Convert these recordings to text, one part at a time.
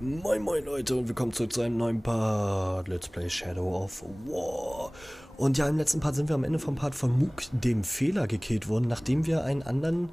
Moin moin Leute und willkommen zurück zu einem neuen Part Let's Play Shadow of War. Und ja, im letzten Part sind wir am Ende vom Part von Mook, dem Fehler, gekillt worden, nachdem wir einen anderen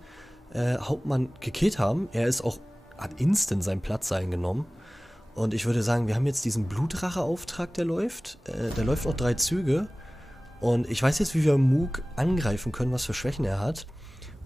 äh, Hauptmann gekillt haben. Er ist auch, hat instant seinen Platz eingenommen. Und ich würde sagen, wir haben jetzt diesen Blutrache-Auftrag, der läuft. Äh, der läuft noch drei Züge. Und ich weiß jetzt, wie wir Mook angreifen können, was für Schwächen er hat.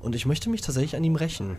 Und ich möchte mich tatsächlich an ihm rächen.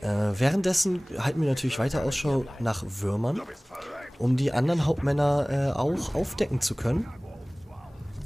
Äh, währenddessen halten wir natürlich weiter Ausschau nach Würmern, um die anderen Hauptmänner äh, auch aufdecken zu können.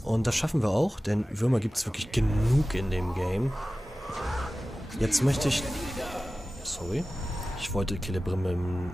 Und das schaffen wir auch, denn Würmer gibt es wirklich genug in dem Game. Jetzt möchte ich... Sorry. Ich wollte Killebrim,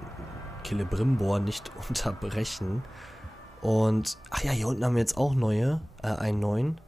Killebrimbor nicht unterbrechen. Und... Ach ja, hier unten haben wir jetzt auch neue. Äh, einen neuen.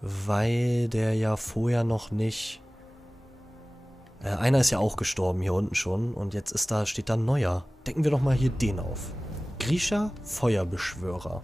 Weil der ja vorher noch nicht äh, einer ist ja auch gestorben hier unten schon und jetzt ist da, steht da ein neuer. Decken wir doch mal hier den auf. Grisha, Feuerbeschwörer.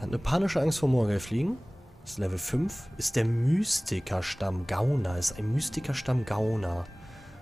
Hat eine panische Angst vor Morgel fliegen. Ist Level 5. Ist der Mystikerstamm Gauner. Ist ein Mystikerstamm Gauner.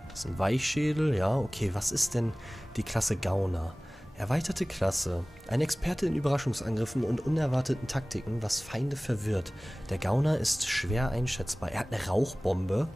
Das ist ein Weichschädel. Ja, okay. Was ist denn die Klasse Gauner? Erweiterte Klasse. Ein Experte in Überraschungsangriffen und unerwarteten Taktiken, was Feinde verwirrt. Der Gauner ist schwer einschätzbar. Er hat eine Rauchbombe,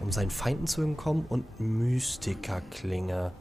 um seinen Feinden zu entkommen und Mystikerklinge.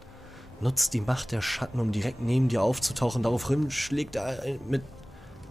Nutzt die Macht der Schatten, um direkt neben dir aufzutauchen. Daraufhin schlägt er mit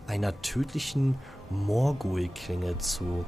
einer tödlichen Morgul-Klinge zu.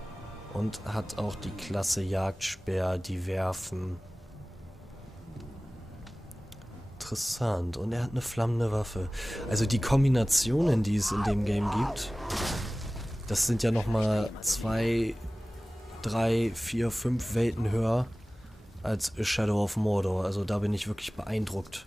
Und hat auch die Klasse Jagdspeer, die werfen interessant. Und er hat eine flammende Waffe. Also die Kombinationen, die es in dem Game gibt, das sind ja nochmal zwei, drei, vier, fünf Welten höher als Shadow of Mordor. Also da bin ich wirklich beeindruckt.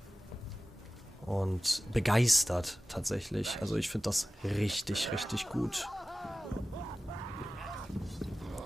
Und begeistert tatsächlich. Also ich finde das richtig, richtig gut.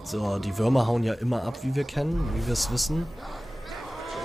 So, die Würmer hauen ja immer ab, wie wir kennen, wie wir es wissen.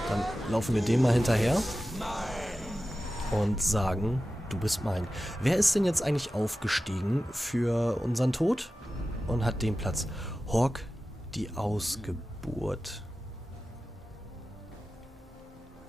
Dann laufen wir dem mal hinterher und sagen, du bist mein. Wer ist denn jetzt eigentlich aufgestiegen für unseren Tod und hat den Platz? Hawk, die Ausgeburt.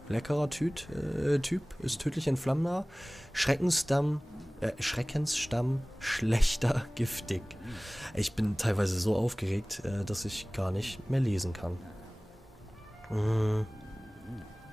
Leckerer Tüt, äh, Typ, ist tödlich entflammender. Schreckensstamm, äh, Schreckensstamm, schlechter, giftig. Ich bin teilweise so aufgeregt, äh, dass ich gar nicht mehr lesen kann. Mmh.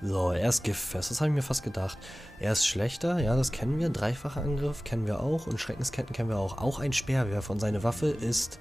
So, er ist giftfest. Das habe ich mir fast gedacht. Er ist schlechter, ja, das kennen wir. Dreifacher Angriff kennen wir auch. Und Schreckensketten kennen wir auch. Auch ein Speerwerfer. Und seine Waffe ist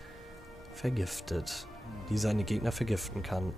vergiftet. Die seine Gegner vergiften kann.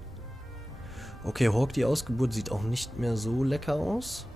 Okay, Hawk, die Ausgeburt sieht auch nicht mehr so lecker aus.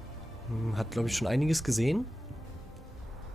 Hm, hat, glaube ich, schon einiges gesehen.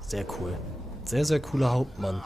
Sehr cool. Sehr, sehr cooler Hauptmann.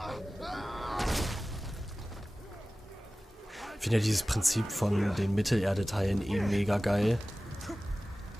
Ich finde ja dieses Prinzip von den Mittelerde-Teilen eh mega geil.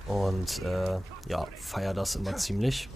Und äh, ja, feier das immer ziemlich.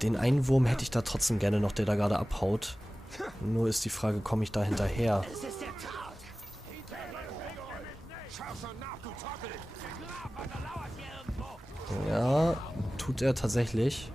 Den einen Wurm hätte ich da trotzdem gerne noch, der da gerade abhaut. Nur ist die Frage, komme ich da hinterher? Ja, tut er tatsächlich.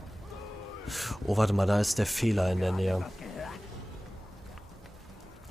Oh, warte mal, da ist der Fehler in der Nähe.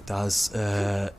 Da ist, äh,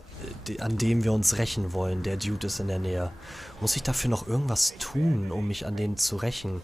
an dem wir uns rächen wollen. Der Dude ist in der Nähe. Muss ich dafür noch irgendwas tun, um mich an den zu rächen?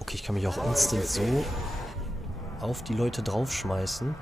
Okay, ich kann mich auch instant so auf die Leute draufschmeißen.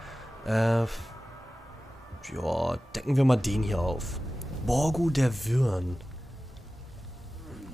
Äh, ja, decken wir mal den hier auf. Borgu der Würn.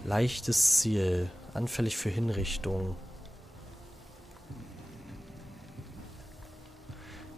Leichtes Ziel. Anfällig für Hinrichtung.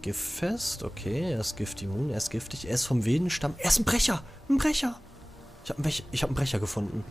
Giftfest, okay, er ist giftimmun, er ist giftig, er ist vom wilden Stamm. Er ist ein Brecher! Ein Brecher! Ich habe einen, hab einen Brecher gefunden.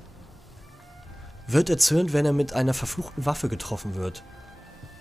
Wird erzürnt, wenn er mit einer verfluchten Waffe getroffen wird.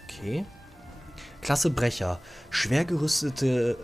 Okay. Klasse Brecher. Schwer gerüstete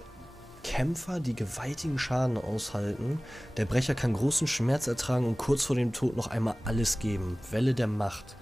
Kämpfer, die gewaltigen Schaden aushalten. Der Brecher kann großen Schmerz ertragen und kurz vor dem Tod noch einmal alles geben. Welle der Macht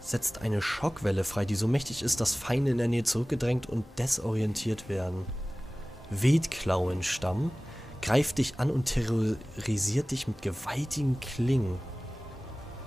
setzt eine Schockwelle frei, die so mächtig ist, dass Feinde in der Nähe zurückgedrängt und desorientiert werden. Wildklauenstamm greift dich an und terrorisiert dich mit gewaltigen Klingen,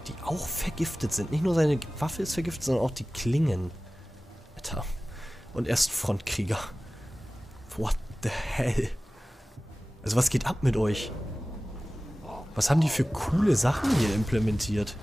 die auch vergiftet sind. Nicht nur seine Waffe ist vergiftet, sondern auch die Klingen. Alter. Und er ist Frontkrieger. What the hell? Also was geht ab mit euch? Was haben die für coole Sachen hier implementiert?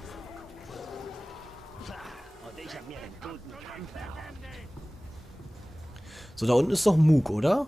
So, da unten ist doch Mook, oder?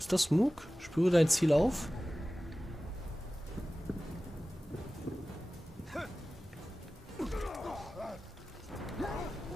Ist das Mook? Spüre dein Ziel auf.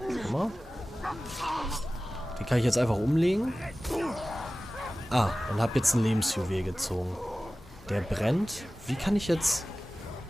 Guck mal. Den kann ich jetzt einfach umlegen. Ah, und habe jetzt ein Lebensjuwel gezogen. Der brennt. Wie kann ich jetzt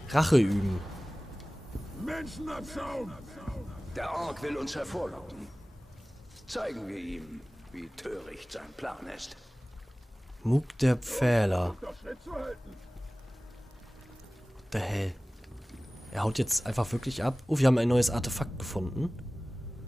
Rache üben? Der Ork will uns hervorlocken. Zeigen wir ihm, wie töricht sein Plan ist. Mug der Pfähler. Der hell. Er haut jetzt einfach wirklich ab. Oh, wir haben ein neues Artefakt gefunden.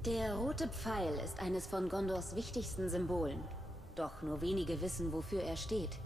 Der rote Pfeil ist eines von Gondors wichtigsten Symbolen. Doch nur wenige wissen, wofür er steht.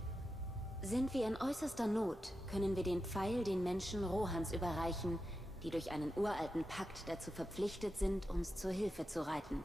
Sind wir in äußerster Not, können wir den Pfeil den Menschen Rohans überreichen, die durch einen uralten Pakt dazu verpflichtet sind, uns zur Hilfe zu reiten.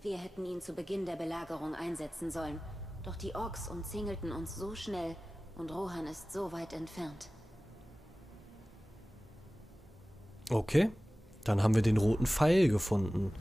Wir hätten ihn zu Beginn der Belagerung einsetzen sollen, doch die Orks umzingelten uns so schnell und Rohan ist so weit entfernt. Okay, dann haben wir den roten Pfeil gefunden.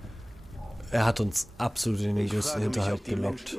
Er hat uns absolut in den größten Hinterhalt gelockt.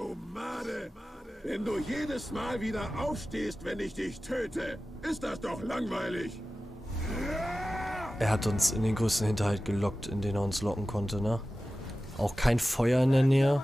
Wenn du jedes Mal wieder aufstehst, wenn ich dich töte, ist das doch langweilig. Er hat uns in den größten Hinterhalt gelockt, in den er uns locken konnte, ne? Auch kein Feuer in der Nähe.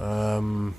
Ähm.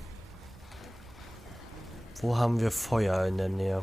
Wo haben wir Feuer in der Nähe?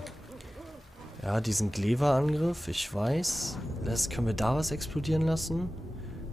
Ja, diesen Glever-Angriff, ich weiß. Das, können wir da was explodieren lassen?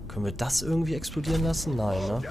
Können wir das irgendwie explodieren lassen? Nein, ne?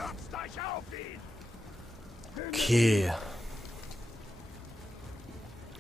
Okay.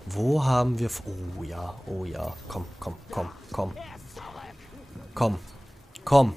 Wo haben wir... Oh ja, oh ja. Komm, komm, komm, komm. Komm. Komm.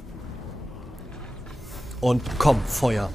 Und komm, Feuer.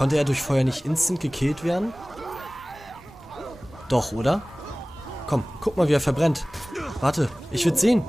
Konnte er durch Feuer nicht instant gekillt werden? Doch, oder? Komm, guck mal, wie er verbrennt. Warte, ich will sehen.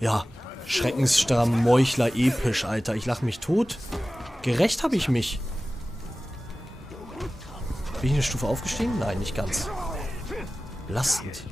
Ja, schreckensstramm, Meuchler, episch, Alter. Ich lach mich tot. Gerecht habe ich mich. Bin ich eine Stufe aufgestiegen? Nein, nicht ganz. Belastend.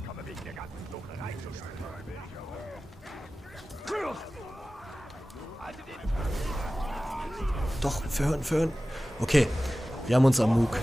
Doch, verhören, verhören. Okay, wir haben uns am Mug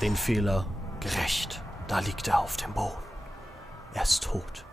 den Fehler gerecht. Da liegt er auf dem Boden. Er ist tot.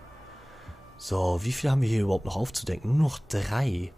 So, wie viel haben wir hier überhaupt noch aufzudenken? Nur noch drei.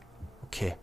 Okay.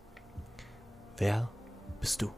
Wer bist du?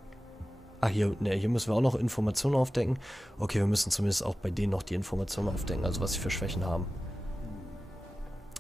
Ah, hier, ne, hier müssen wir auch noch Informationen aufdecken. Okay, wir müssen zumindest auch bei denen noch die Informationen aufdecken, also was sie für Schwächen haben.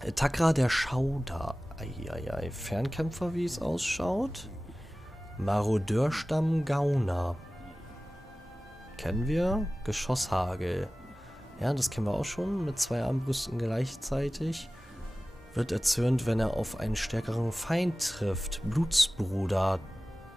Äh, Takra der Schauder. Eieiei. Fernkämpfer, wie es ausschaut. Marodeurstamm Gauner. Kennen wir. Geschosshagel. Ja, das kennen wir auch schon. Mit zwei Armbrüsten gleichzeitig. Wird erzürnt, wenn er auf einen stärkeren Feind trifft. Blutsbruder.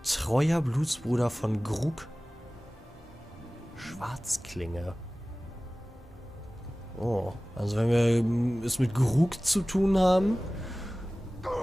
Treuer Blutsbruder von Grug. Schwarzklinge. Oh, also wenn wir es mit Grug zu tun haben,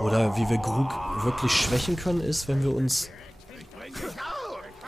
oder wie wir Grug wirklich schwächen können, ist, wenn wir uns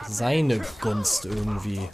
seine Gunst irgendwie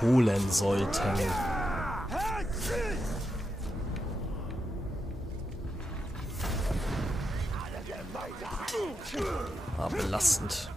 holen sollten. Ah, belastend.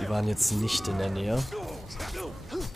Die waren jetzt nicht in der Nähe,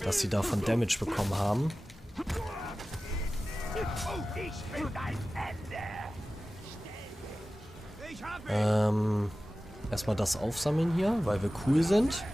dass sie davon Damage bekommen haben. Ähm, erstmal das aufsammeln hier, weil wir cool sind.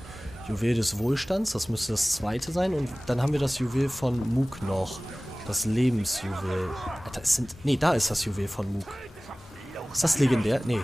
Juwel des Wohlstands, das müsste das zweite sein. Und dann haben wir das Juwel von Mook noch. Das Lebensjuwel. Alter, es sind... Nee, da ist das Juwel von Mook. Ist das legendär? Nee.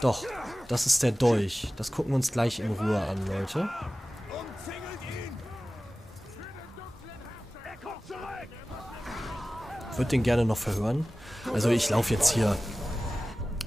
Doch. Das ist der Dolch. Das gucken wir uns gleich in Ruhe an, Leute. Würde den gerne noch verhören. Also ich laufe jetzt hier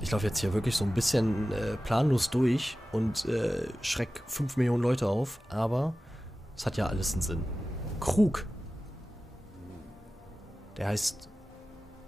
ich laufe jetzt hier wirklich so ein bisschen äh, planlos durch und äh, schreck 5 Millionen Leute auf, aber es hat ja alles einen Sinn. Krug. Der heißt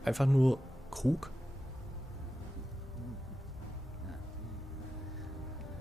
einfach nur Krug.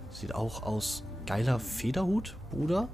Sieht auch aus. Geiler Federhut, Bruder.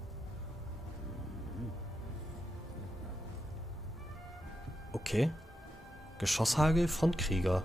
Okay. Geschosshagel, Frontkrieger.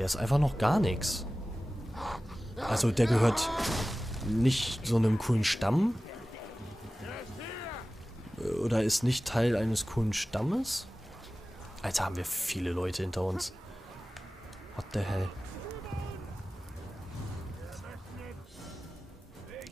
Der ist einfach noch gar nichts. Also der gehört nicht so einem coolen Stamm. Oder ist nicht Teil eines coolen Stammes. Alter, haben wir viele Leute hinter uns. What the hell?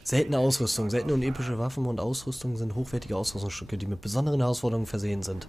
Seltene Ausrüstung. Seltene und epische Waffen und Ausrüstung sind hochwertige Ausrüstungsstücke, die mit besonderen Herausforderungen versehen sind.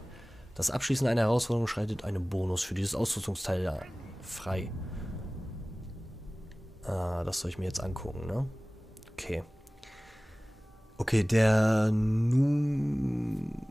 Das Abschließen einer Herausforderung schreitet einen Bonus für dieses Ausrüstungsteil frei. Ah, das soll ich mir jetzt angucken, ne? Okay. Okay, der nun...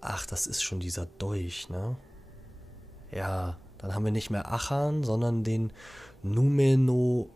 Ach, das ist schon dieser Dolch, ne? Ja, dann haben wir nicht mehr Achan, sondern den Numeno...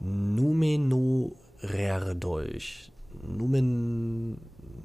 Numenorare-Dolch. Numen...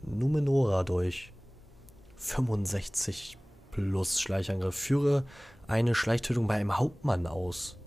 Numenora-Dolch. 65 plus Schleichangriff. Führe eine Schleichtötung bei einem Hauptmann aus.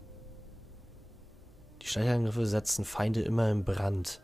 Die Schleichangriffe setzen Feinde immer in Brand.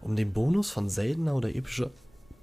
Um den Bonus von seltener oder epischer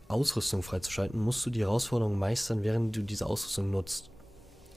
Ausrüstung freizuschalten, musst du die Herausforderung meistern, während du diese Ausrüstung nutzt.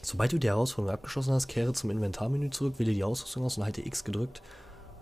Sobald du die Herausforderung abgeschlossen hast, kehre zum Inventarmenü zurück, wähle die Ausrüstung aus und halte X gedrückt,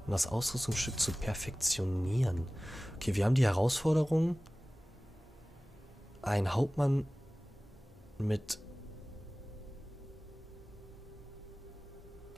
um das Ausrüstungsstück zu perfektionieren. Okay, wir haben die Herausforderung, ein Hauptmann mit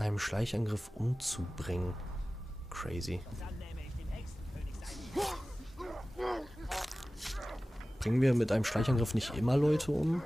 einem Schleichangriff umzubringen. Crazy. Bringen wir mit einem Schleichangriff nicht immer Leute um?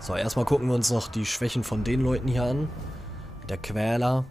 So, erstmal gucken wir uns noch die Schwächen von den Leuten hier an. Der Quäler.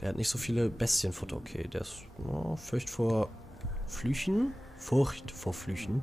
Der hat nicht so viele Bestienfutter. Okay, der ist oh, Furcht vor Flüchen. Furcht vor Flüchen.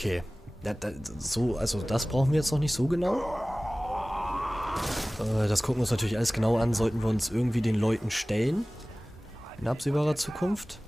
Okay. Ja, da, so, also das brauchen wir jetzt noch nicht so genau. Äh, das gucken wir uns natürlich alles genau an. Sollten wir uns irgendwie den Leuten stellen. In absehbarer Zukunft.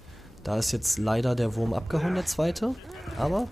Da ist jetzt leider der Wurm abgehauen, der zweite. Aber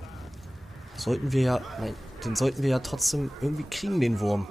sollten wir ja... Nein, den sollten wir ja trotzdem irgendwie kriegen, den Wurm.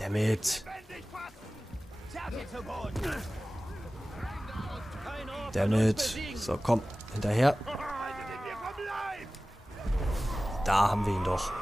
Damit. Damit. So, komm. Hinterher. Da haben wir ihn doch.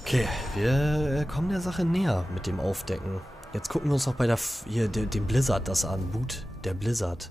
Okay, wir äh, kommen der Sache näher mit dem Aufdecken. Jetzt gucken wir uns noch bei der F hier de, dem Blizzard das an. Boot der Blizzard.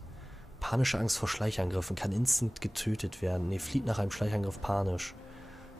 Panische Angst vor Schleichangriffen. Kann instant getötet werden. Ne, flieht nach einem Schleichangriff panisch.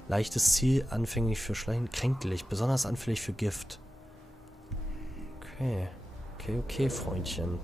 Leichtes Ziel, anfänglich für Schleichen, kränklich. Besonders anfällig für Gift. Okay. Okay, okay, Freundchen.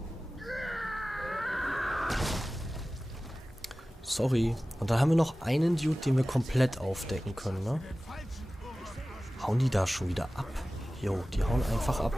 Sorry. Und dann haben wir noch einen Dude, den wir komplett aufdecken können, ne? Hauen die da schon wieder ab? Jo, die hauen einfach ab.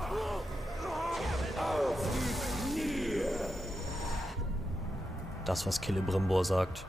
Das, was Killebrimbor sagt.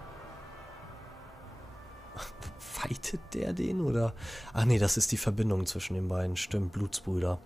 Fightet der den, oder? Ach nee, das ist die Verbindung zwischen den beiden. Stimmt, Blutsbrüder.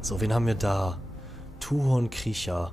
So, wen haben wir da? Tuhorn Kriecher.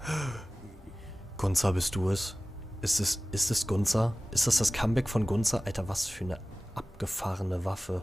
Gunza, bist du es? Ist es, ist es Gunza? Ist das das Comeback von Gunza? Alter, was für eine abgefahrene Waffe.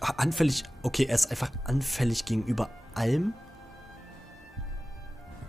Ach, anfällig. Okay, er ist einfach anfällig gegenüber allem.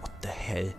What the hell?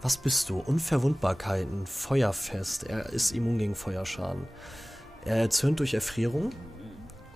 Was bist du? Unverwundbarkeiten, Feuerfest. Er ist immun gegen Feuerschaden. Er erzürnt durch Erfrierung.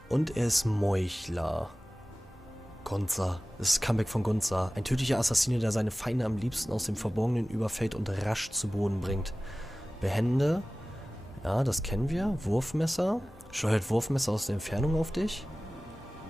Und er ist Meuchler. Gonza. Das ist Comeback von Gonza. Ein tödlicher Assassine, der seine Feinde am liebsten aus dem Verborgenen überfällt und rasch zu Boden bringt. Behände. Ja, das kennen wir. Wurfmesser. Steuert Wurfmesser aus der Entfernung auf dich.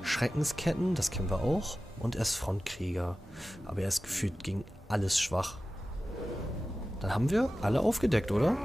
Schreckensketten, das kennen wir auch. Und er ist Frontkrieger. Aber er ist gefühlt gegen alles schwach. Dann haben wir alle aufgedeckt, oder?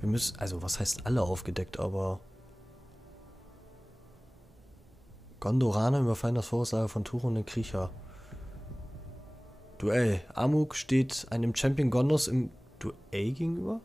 Wir müssen, also was heißt alle aufgedeckt, aber Gondoraner überfallen das Vorauslager von Tuch und den Kriecher. Duell. Amuk steht einem Champion Gondos im Duell gegenüber?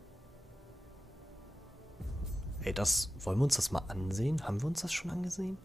Ey, das... Wollen wir uns das mal ansehen? Haben wir uns das schon angesehen?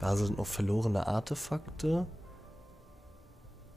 Da sind noch verlorene Artefakte.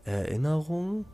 Erinnerung.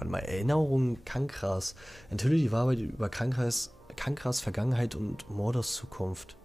Warte mal, Erinnerung Kankras. Enthülle die Wahrheit über Kankras, Kankras Vergangenheit und Mordors Zukunft.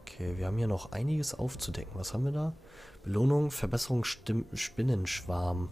Okay, wir haben hier noch einiges aufzudecken. Was haben wir da? Belohnung, Verbesserung Stim Spinnenschwarm.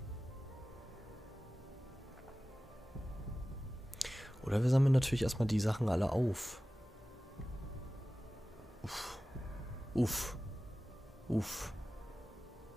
Oder wir sammeln natürlich erstmal die Sachen alle auf. Uff. Uff. Uff.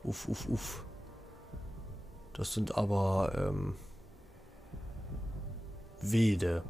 Uff, uff, uff. Das sind aber, ähm... Wede.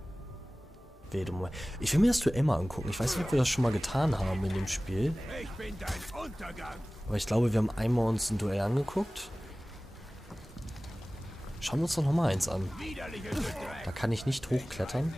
Wede, Moment. Ich will mir das Duell mal angucken. Ich weiß nicht, ob wir das schon mal getan haben in dem Spiel. Ich bin dein Untergang. Aber ich glaube, wir haben einmal uns ein Duell angeguckt. Schauen wir uns doch nochmal eins an. Da kann ich nicht hochklettern.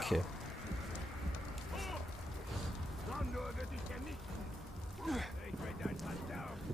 Okay.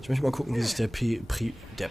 Ich möchte mal gucken, wie sich der Pi Pri der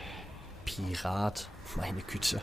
Pirat, meine Güte,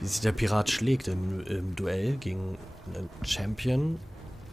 wie sich der Pirat schlägt im, im Duell gegen einen Champion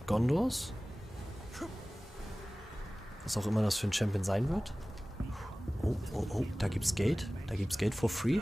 Gondors. Was auch immer das für ein Champion sein wird. Oh, oh, oh, da gibt's Geld. Da gibt's Geld for free.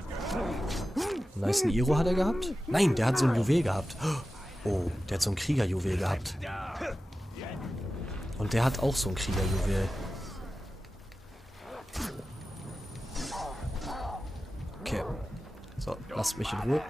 Nice Iro hat er gehabt. Nein, der hat so ein Juwel gehabt. Oh, der hat so ein Kriegerjuwel gehabt. Und der hat auch so ein Kriegerjuwel. Okay. So, lasst mich in Ruhe.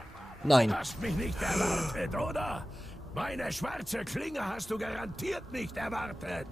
Nein. Hast mich nicht erwartet, oder? Meine schwarze Klinge hast du garantiert nicht erwartet.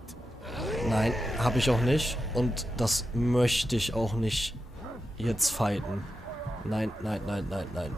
Nein, habe ich auch nicht. Und das möchte ich auch nicht jetzt fighten. Nein, nein, nein, nein, nein.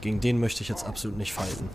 Gegen den möchte ich jetzt absolut nicht fighten.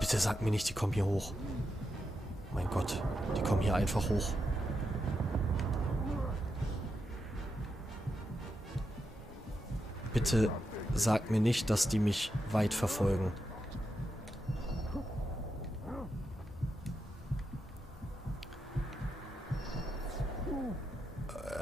Bitte sag mir nicht, die kommen hier hoch. Mein Gott, die kommen hier einfach hoch. Bitte sag mir nicht, dass die mich weit verfolgen.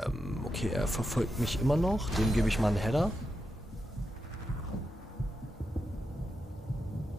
Ähm, okay, er verfolgt mich immer noch. Dem gebe ich mal einen Header.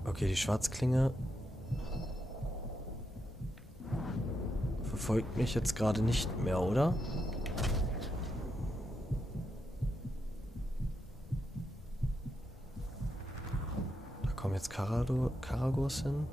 Okay, die Schwarzklinge verfolgt mich jetzt gerade nicht mehr, oder? Jetzt Karado Karagos hin.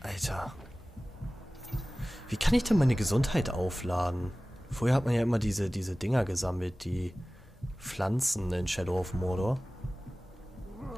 Alter. Wie kann ich denn meine Gesundheit aufladen? Vorher hat man ja immer diese, diese Dinger gesammelt, die Pflanzen in Shadow of Mordor.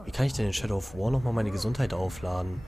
Wie kann ich denn in Shadow of War nochmal meine Gesundheit aufladen?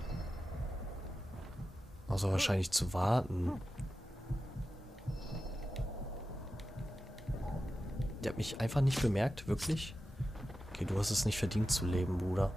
Außer wahrscheinlich zu warten. Der hat mich einfach nicht bemerkt, wirklich? Okay, du hast es nicht verdient zu leben, Bruder.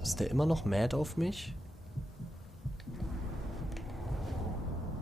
Ist der immer noch mad auf mich?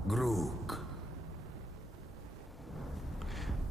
Grug.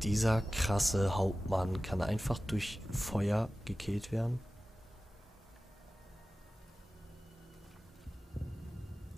Dieser krasse Hauptmann kann einfach durch Feuer gekillt werden.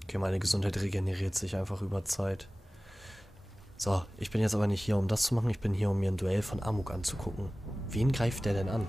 Okay, meine Gesundheit regeneriert sich einfach über Zeit. So, ich bin jetzt aber nicht hier, um das zu machen. Ich bin hier, um mir ein Duell von Amuk anzugucken. Wen greift der denn an?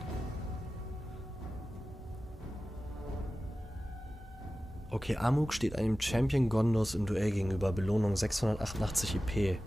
Okay, Amuk steht einem Champion Gondos im Duell gegenüber. Belohnung 688 IP.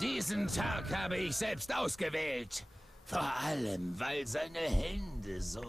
Diesen Tag habe ich selbst ausgewählt. Vor allem, weil seine Hände so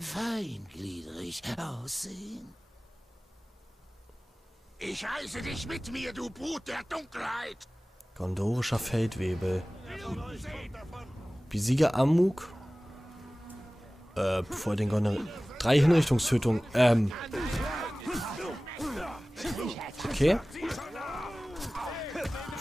feingliedrig aussehen. Ich reiße dich mit mir, du Brut der Dunkelheit. Gondorischer Feldwebel. Besiege Amuk. Äh, bevor den Gondor... Drei Hinrichtungstötungen. Ähm. Okay.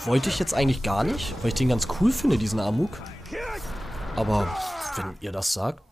Wollte ich jetzt eigentlich gar nicht, weil ich den ganz cool finde, diesen Amuk. Aber wenn ihr das sagt.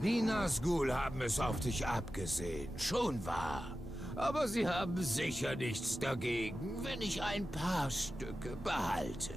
Ninas Ghoul haben es auf dich abgesehen, schon wahr. Aber sie haben sicher nichts dagegen, wenn ich ein paar Stücke behalte.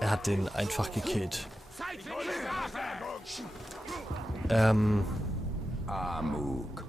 Er hat den einfach gekillt. Ähm. Amuk,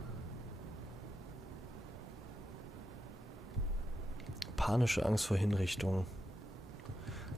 Panische Angst vor Hinrichtung.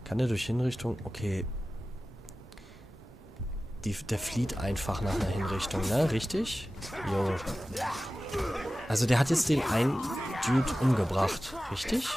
Kann er durch Hinrichtung? Okay. Die, der flieht einfach nach einer Hinrichtung, ne? Richtig? Jo. Also der hat jetzt den einen Dude umgebracht. Richtig?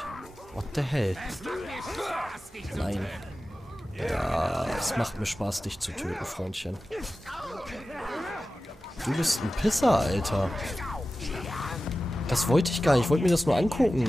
What the hell? Nein. Ja, es macht mir Spaß, dich zu töten, Freundchen. Du bist ein Pisser, Alter. Das wollte ich gar nicht. Ich wollte mir das nur angucken.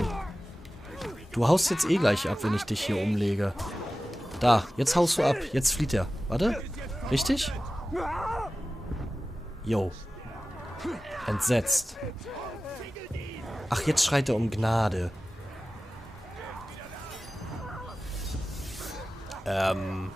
Du haust jetzt eh gleich ab, wenn ich dich hier umlege. Da, jetzt haust du ab. Jetzt flieht er. Warte. Richtig? Yo. Entsetzt. Ach, jetzt schreit er um Gnade. Ähm.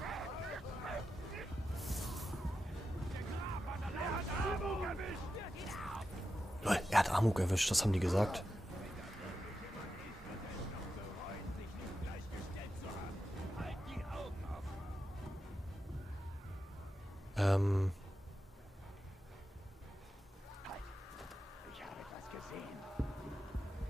Lol, er hat Amok erwischt, das haben die gesagt. Ähm.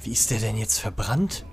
Wie ist der denn jetzt verbrannt?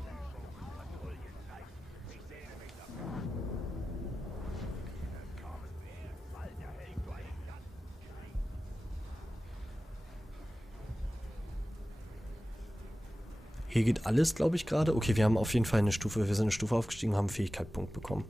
Hier geht alles, glaube ich, gerade. Okay, wir haben auf jeden Fall eine Stufe. Wir sind eine Stufe aufgestiegen, haben einen Fähigkeitspunkt bekommen.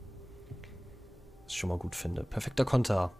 Was ich schon mal gut finde. Perfekter Konter.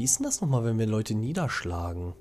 Wie ist denn das nochmal, wenn wir Leute niederschlagen?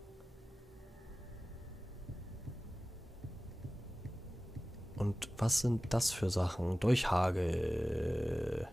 Und was sind das für Sachen? Durchhagel.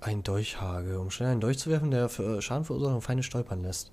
Ein Dolchhagel. Um schnell einen Dolch zu werfen, der für Schaden verursacht und Feinde stolpern lässt.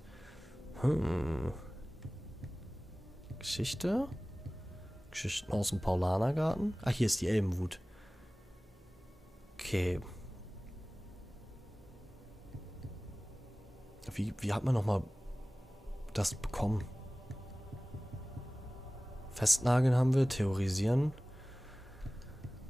Hm. Geschichte? Geschichten aus dem Paulanergarten? Ah, hier ist die Elbenwut. Okay. Wie, wie hat man nochmal das bekommen? Festnageln haben wir, theorisieren.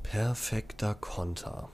Perfekter Konter.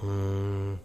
Hm.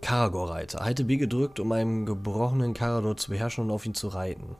Karagor-Reiter. Halte B gedrückt, um einen gebrochenen Karador zu beherrschen und auf ihn zu reiten.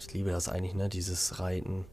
Ich liebe das eigentlich, ne? Dieses Reiten.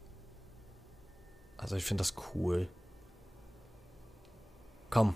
Also ich finde das cool. Komm.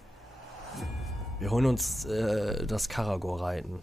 Wir holen uns äh, das Karagor-Reiten.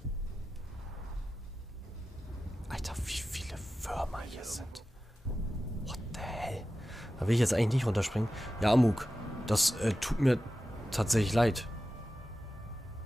Alter, wie viele Würmer hier sind. What the hell? Da will ich jetzt eigentlich nicht runterspringen. Ja, Amuk, das äh, tut mir tatsächlich leid.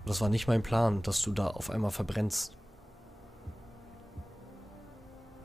Das war nicht mein Plan, dass du da auf einmal verbrennst.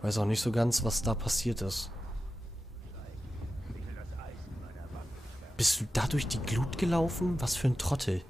Weiß auch nicht so ganz, was da passiert ist. Bist du da durch die Glut gelaufen? Was für ein Trottel.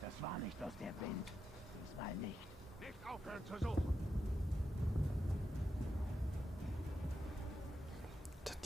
Das war nicht aus der Wind. Das war nicht. Nicht aufhören zu suchen.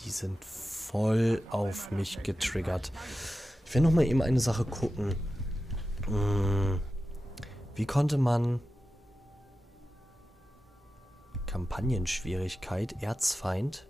Die sind voll auf mich getriggert. Ich will noch mal eben eine Sache gucken. Hm. Wie konnte man Kampagnenschwierigkeit, Erzfeind.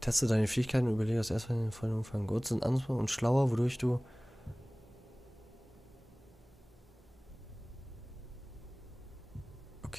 Teste deine Fähigkeiten und überlege das erstmal in den vollen Umfang. Gut sind ansprechbar und schlauer, wodurch du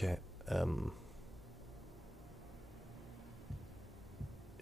Okay, ähm.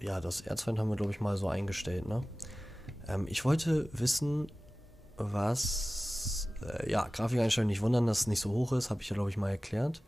Ja, das Erzfeind haben wir, glaube ich, mal so eingestellt, ne? Ähm, ich wollte wissen, was... Äh, ja, Grafikeinstellungen nicht wundern, dass es nicht so hoch ist, habe ich ja, glaube ich, mal erklärt.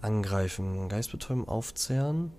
Angreifen, Geistbetäuben, aufzehren.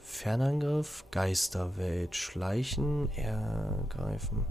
Fernangriff, Geisterwelt, Schleichen, ergreifen.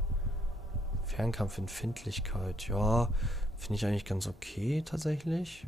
Fernkampf, Empfindlichkeit, ja, finde ich eigentlich ganz okay, tatsächlich.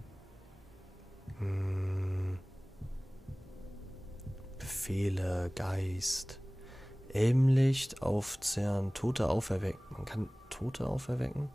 Hm. Befehle, Geist. Elbenlicht, aufzehren, Tote auferwecken. Man kann Tote auferwecken.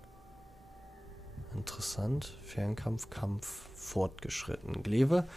Interessant. Fernkampf, Kampf, fortgeschritten. Gleve,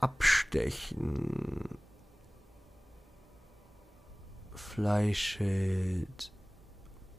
abstechen. Fleischschild.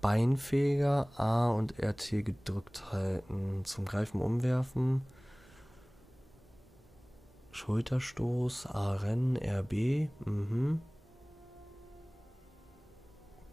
Beinfeger. A und RT gedrückt halten. Zum Greifen umwerfen. Schulterstoß, A rennen, RB. Mhm.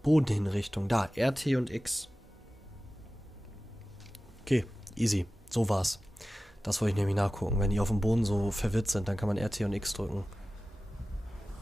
Bodenhinrichtung. Da, RT und X. Okay, easy. So war's. Das wollte ich nämlich nachgucken. Wenn die auf dem Boden so verwirrt sind, dann kann man RT und X drücken.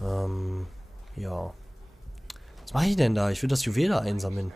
Ähm, ja. Was mache ich denn da? Ich will das Juwel da einsammeln.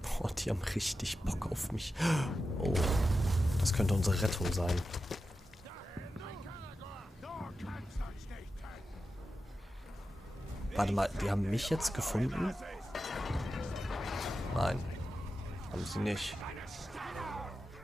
Boah, die haben richtig Bock auf mich. Oh, das könnte unsere Rettung sein. Warte mal, die haben mich jetzt gefunden? Nein. Haben sie nicht.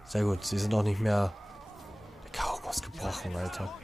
Sehr gut, sie sind auch nicht mehr... Der ist gebrochen, Alter.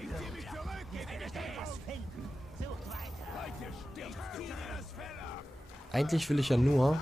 Eigentlich will ich ja nur,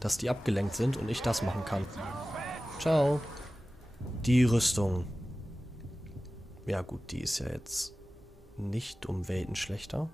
dass die abgelenkt sind und ich das machen kann. Ciao. Die Rüstung. Ja gut, die ist ja jetzt nicht um Welten schlechter.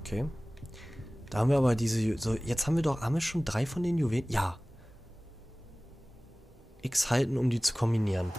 Okay. Da haben wir aber diese... So, jetzt haben wir doch... Haben wir schon drei von den Juwelen? Ja. X halten, um die zu kombinieren.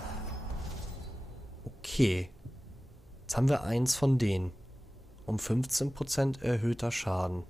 Okay. Jetzt haben wir eins von denen. Um 15% erhöhter Schaden.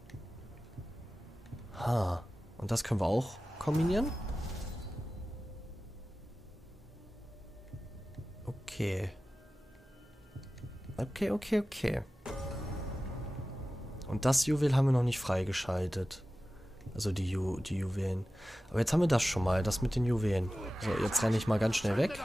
Ha. Und das können wir auch kombinieren? Okay. Okay, okay, okay. Und das Juwel haben wir noch nicht freigeschaltet. Also die, Ju die Juwelen. Aber jetzt haben wir das schon mal, das mit den Juwelen. So, jetzt renne ich mal ganz schnell weg.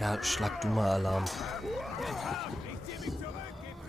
Ja, schlag du mal Alarm.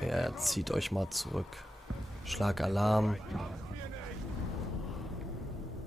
Ja, zieht euch mal zurück. Schlag Alarm.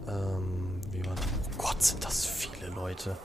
Ähm, wie war Oh Gott, sind das viele Leute.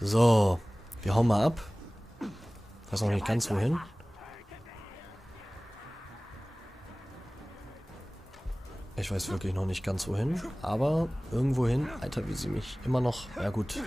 So, wir hauen mal ab. Weiß noch nicht ganz wohin. Ich weiß wirklich noch nicht ganz wohin, aber irgendwohin. Alter, wie sie mich immer noch... Ja gut.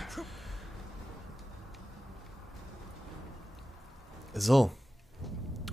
So.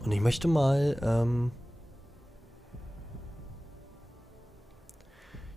Und ich möchte mal... Ähm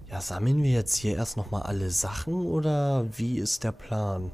ja, sammeln wir jetzt hier erst nochmal alle Sachen oder wie ist der Plan?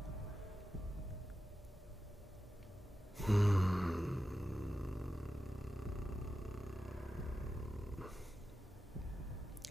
Hm.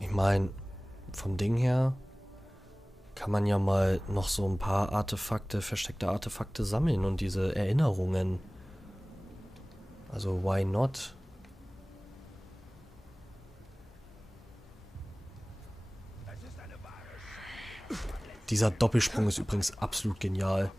Ich meine, vom Ding her kann man ja mal noch so ein paar Artefakte, versteckte Artefakte sammeln und diese Erinnerungen. Also, why not? Dieser Doppelsprung ist übrigens absolut genial.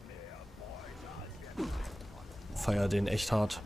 Feier den echt hart.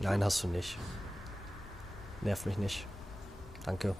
Nein, hast du nicht. Nerv mich nicht. Danke.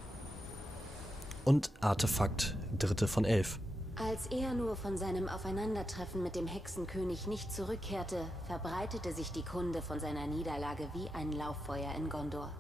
Und Artefakt, dritte von elf. Als er nur von seinem Aufeinandertreffen mit dem Hexenkönig nicht zurückkehrte, verbreitete sich die Kunde von seiner Niederlage wie ein Lauffeuer in Gondor.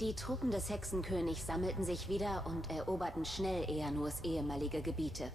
Die Truppen des Hexenkönigs sammelten sich wieder und eroberten schnell Eanurs ehemalige Gebiete.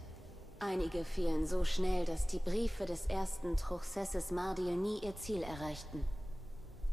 Einige fielen so schnell, dass die Briefe des ersten Truchsesses Mardil nie ihr Ziel erreichten.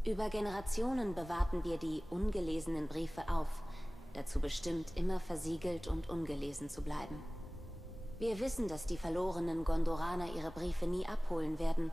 Über Generationen bewahrten wir die ungelesenen Briefe auf, dazu bestimmt, immer versiegelt und ungelesen zu bleiben. Wir wissen, dass die verlorenen Gondoraner ihre Briefe nie abholen werden,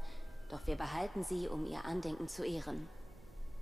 doch wir behalten sie, um ihr Andenken zu ehren.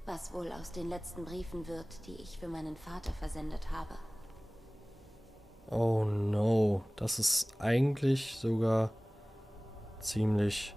Was wohl aus den letzten Briefen wird, die ich für meinen Vater versendet habe. Oh no, das ist eigentlich sogar ziemlich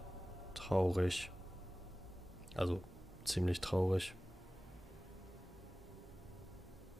traurig. Also ziemlich traurig.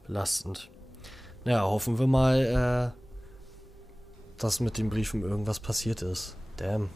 Belastend. Ja, hoffen wir mal, äh, dass mit den Briefen irgendwas passiert ist. Damn.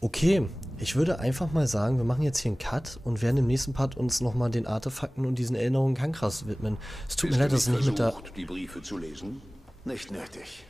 Okay, ich würde einfach mal sagen, wir machen jetzt hier einen Cut und werden im nächsten Part uns nochmal den Artefakten und diesen Erinnerungen Kankras widmen. Es tut Bist mir leid, dass es nicht mit der... die Briefe zu lesen? Nicht nötig.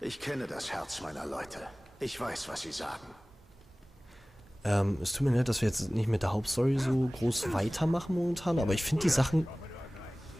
Ich kenne das Herz meiner Leute. Ich weiß, was sie sagen. Ähm, es tut mir leid, dass wir jetzt nicht mit der Hauptstory so groß weitermachen momentan, aber ich finde die Sachen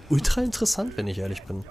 ultra interessant, wenn ich ehrlich bin.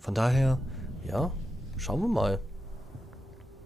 Von daher, Ja, schauen wir mal.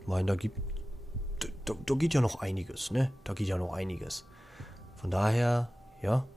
Ich meine, da gibt... Da, da geht ja noch einiges, ne? Da geht ja noch einiges. Von daher, ja,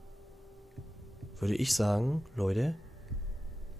würde ich sagen, Leute,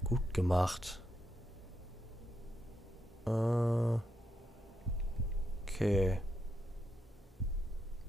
gut gemacht. Äh, okay.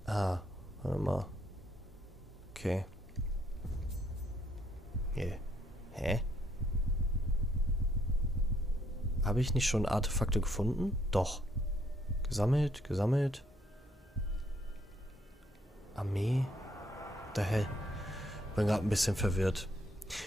Ah, warte mal. Okay. Yeah. Hä? Habe ich nicht schon Artefakte gefunden? Doch. Gesammelt, gesammelt. Armee. Der hell. Bin gerade ein bisschen verwirrt.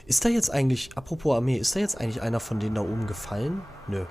Ist da jetzt eigentlich, apropos Armee, ist da jetzt eigentlich einer von denen da oben gefallen? Nö.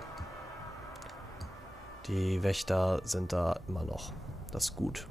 Die Wächter sind da immer noch. Das ist gut.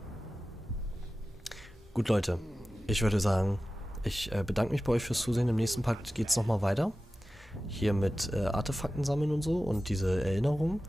Gut, Leute. Ich würde sagen, ich äh, bedanke mich bei euch fürs Zusehen. Im nächsten Part geht es nochmal weiter. Hier mit äh, Artefakten sammeln und so und diese Erinnerung.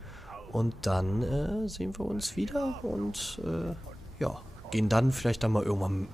Und dann äh, sehen wir uns wieder und äh, ja, gehen dann vielleicht dann mal irgendwann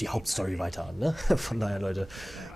die Hauptstory weiter an. Ne? Von daher, Leute,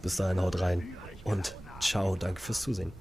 bis dahin haut rein und ciao, danke fürs Zusehen.